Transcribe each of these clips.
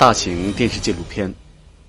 大型电视纪录片《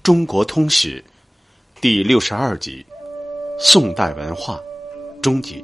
中国通史》第六十二集：宋代文化终集。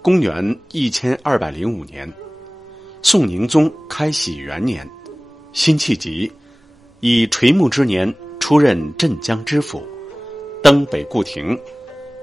公元一千二百零五年，宋宁宗开禧元年，辛弃疾以垂暮之年出任镇江知府，登北固亭，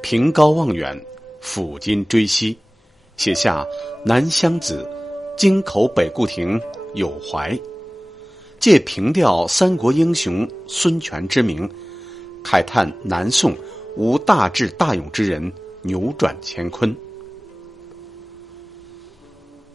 凭高望远，抚今追昔，写下《南乡子》。京口北固亭有怀，借凭吊三国英雄孙权之名，慨叹南宋无大智大勇之人，扭转乾坤。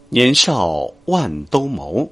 年少万兜鍪，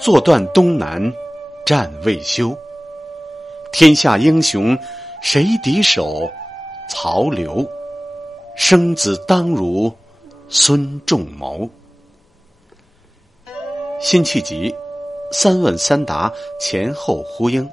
坐断东南战未休。天下英雄谁敌手？曹刘，生子当如孙仲谋。辛弃疾，三问三答，前后呼应，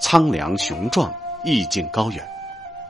苍凉雄壮，意境高远。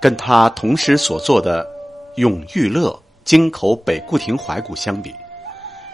跟他同时所作的《永遇乐·京口北固亭怀古》相比，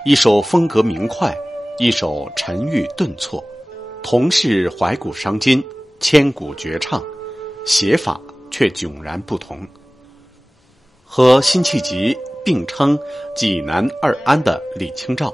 一首风格明快，一首沉郁顿挫，同是怀古伤今，千古绝唱，写法却迥然不同。和辛弃疾并称“济南二安”的李清照。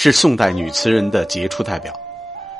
是宋代女词人的杰出代表，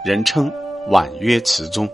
人称“婉约词宗”。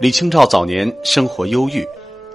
李清照早年生活忧郁，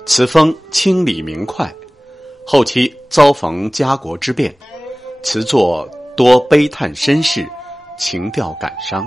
词风清丽明快，后期遭逢家国之变，词作多悲叹身世，情调感伤。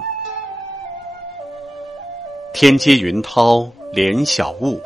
天接云涛连晓雾，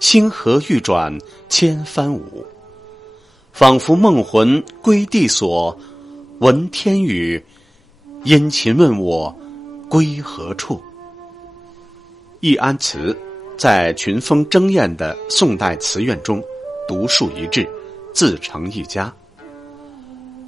星河欲转千帆舞，仿佛梦魂归地所。闻天语，殷勤问我归何处？易安词在群峰争艳的宋代词苑中独树一帜，自成一家。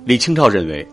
李清照认为，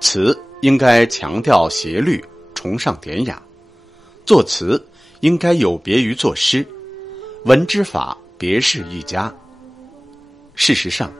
词应该强调谐律，崇尚典雅；作词应该有别于作诗，文之法别是一家。事实上，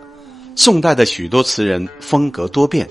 宋代的许多词人风格多变。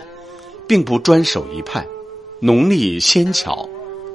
并不专守一派，浓丽纤巧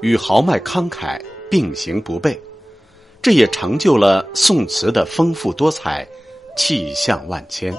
与豪迈慷慨并行不悖，这也成就了宋词的丰富多彩、气象万千。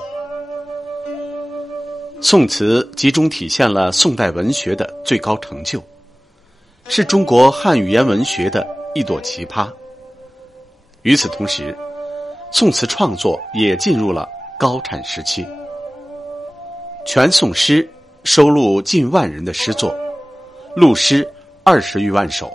宋词集中体现了宋代文学的最高成就，是中国汉语言文学的一朵奇葩。与此同时，宋词创作也进入了高产时期，全宋诗。收录近万人的诗作，录诗二十余万首，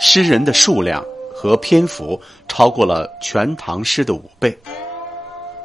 诗人的数量和篇幅超过了全唐诗的五倍。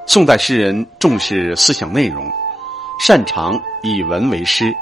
宋代诗人重视思想内容，擅长以文为诗，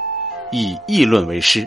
以议论为诗，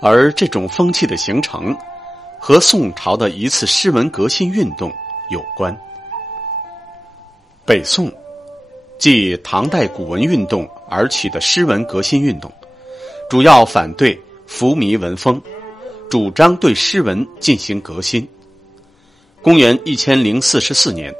而这种风气的形成，和宋朝的一次诗文革新运动有关。北宋。继唐代古文运动而起的诗文革新运动，主要反对浮靡文风，主张对诗文进行革新。公元一千零四十四年，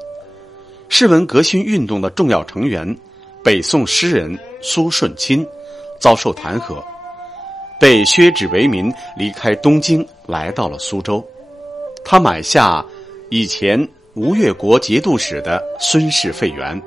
诗文革新运动的重要成员北宋诗人苏舜钦遭受弹劾，被削职为民，离开东京，来到了苏州。他买下以前吴越国节度使的孙氏废园。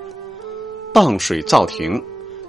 傍水造亭，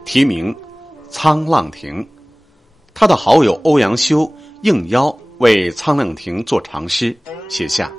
题名《沧浪亭》。他的好友欧阳修应邀为沧浪亭作长诗，写下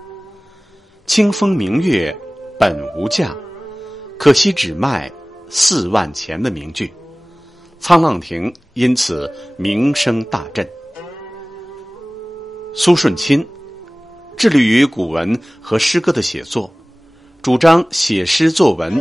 “清风明月本无价，可惜只卖四万钱”的名句。沧浪亭因此名声大振。苏舜钦致力于古文和诗歌的写作，主张写诗作文。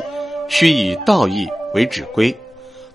需以道义为指归，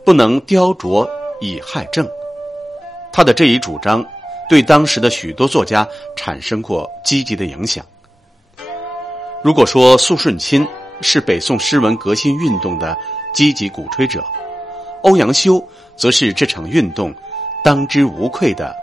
不能雕琢以害正。他的这一主张，对当时的许多作家产生过积极的影响。如果说苏舜钦是北宋诗文革新运动的积极鼓吹者，欧阳修则是这场运动当之无愧的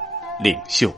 领袖。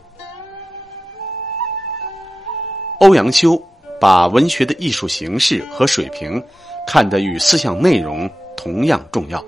欧阳修把文学的艺术形式和水平。看得与思想内容同样重要，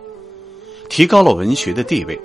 提高了文学的地位，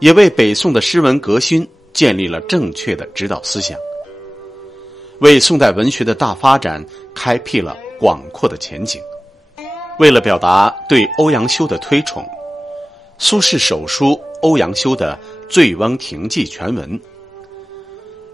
也为北宋的诗文革新建立了正确的指导思想，为宋代文学的大发展开辟了广阔的前景。为了表达对欧阳修的推崇，苏轼手书欧阳修的《醉翁亭记》全文。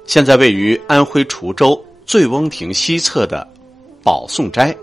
现在位于安徽滁州醉翁亭西侧的宝宋斋，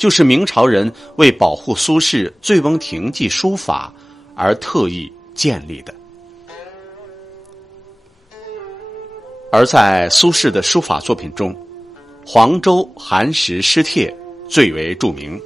就是明朝人为保护苏轼《醉翁亭记》书法而特意建立的。而在苏轼的书法作品中，《黄州寒食诗帖》最为著名。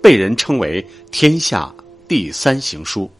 被人称为天下第三行书，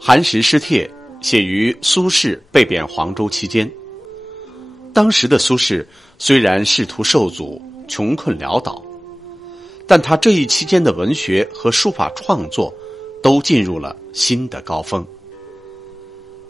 《寒食诗帖》写于苏轼被贬黄州期间。当时的苏轼虽然仕途受阻、穷困潦倒，但他这一期间的文学和书法创作都进入了新的高峰。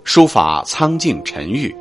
书法苍劲沉郁，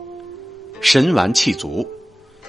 神完气足，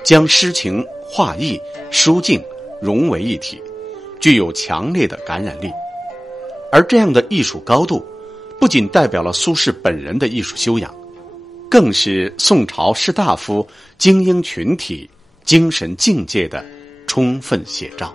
将诗情画意、书境融为一体。具有强烈的感染力，而这样的艺术高度，不仅代表了苏轼本人的艺术修养，更是宋朝士大夫精英群体精神境界的充分写照。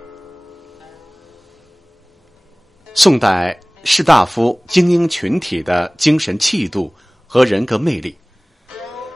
宋代士大夫精英群体的精神气度和人格魅力，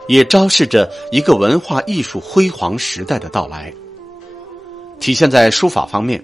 也昭示着一个文化艺术辉煌时代的到来。体现在书法方面。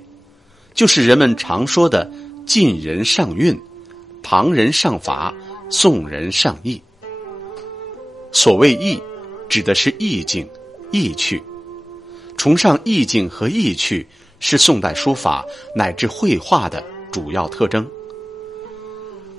就是人们常说的“晋人上韵，唐人上法，宋人上意”。所谓“意”，指的是意境、意趣。崇尚意境和意趣，是宋代书法乃至绘画的主要特征。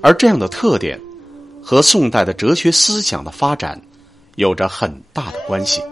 而这样的特点，和宋代的哲学思想的发展，有着很大的关系。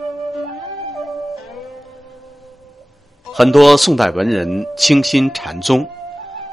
很多宋代文人倾心禅宗，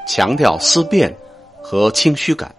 强调思辨和清虚感，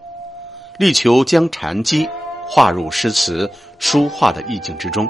力求将禅机划入诗词书画的意境之中。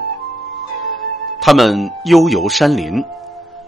他们悠游山林，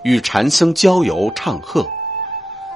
与禅僧交游唱和，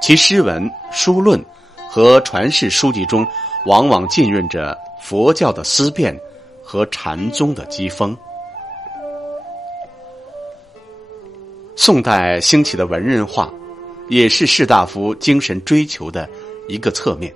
其诗文、书论和传世书籍中，往往浸润着佛教的思辨和禅宗的机锋。宋代兴起的文人画，也是士大夫精神追求的一个侧面。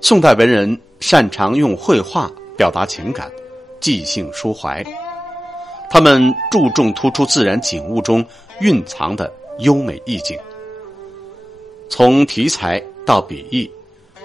宋代文人擅长用绘画表达情感，即兴抒怀。他们注重突出自然景物中蕴藏的优美意境，从题材到笔意，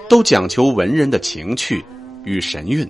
都讲求文人的情趣与神韵，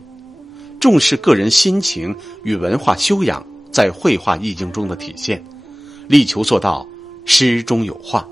重视个人心情与文化修养在绘画意境中的体现。力求做到诗中有画。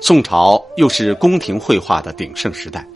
宋朝又是宫廷绘画的鼎盛时代，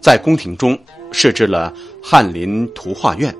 在宫廷中设置了翰林图画院，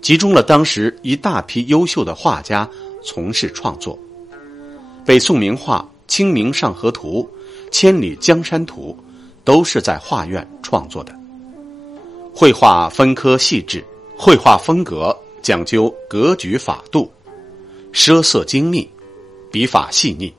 集中了当时一大批优秀的画家从事创作。北宋名画《清明上河图》《千里江山图》都是在画院创作的。绘画分科细致，绘画风格。讲究格局法度，奢色精密，笔法细腻，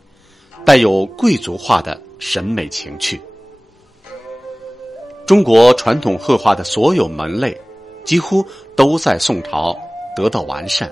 带有贵族化的审美情趣。中国传统绘画的所有门类，几乎都在宋朝得到完善，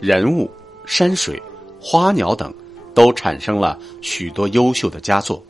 人物、山水、花鸟等都产生了许多优秀的佳作。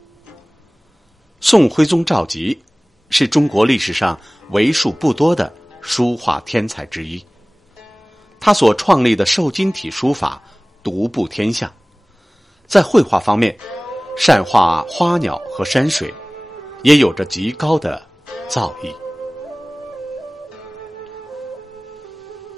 宋徽宗赵佶是中国历史上为数不多的书画天才之一。他所创立的瘦金体书法独步天下，在绘画方面，善画花鸟和山水，也有着极高的造诣。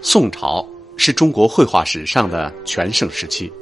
宋朝是中国绘画史上的全盛时期，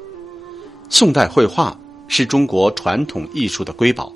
宋代绘画是中国传统艺术的瑰宝，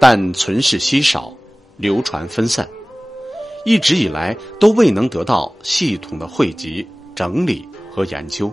但存世稀少，流传分散，一直以来都未能得到系统的汇集。整理和研究。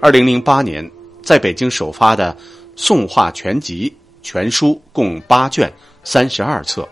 二零零八年，在北京首发的《宋画全集》全书共八卷，三十二册，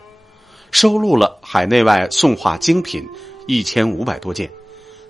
收录了海内外宋画精品一千五百多件，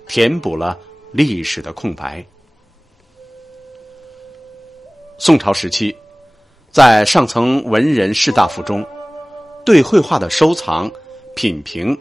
填补了历史的空白。宋朝时期，在上层文人士大夫中，对绘画的收藏、品评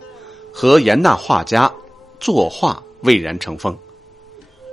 和严纳画家作画蔚然成风。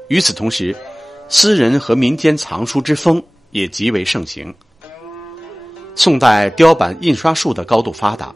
与此同时，私人和民间藏书之风也极为盛行。宋代雕版印刷术的高度发达，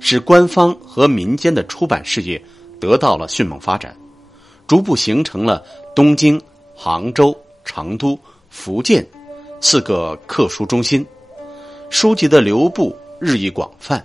使官方和民间的出版事业得到了迅猛发展，逐步形成了东京、杭州、成都、福建四个刻书中心。书籍的流布日益广泛，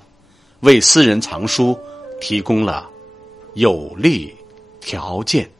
为私人藏书提供了有利条件。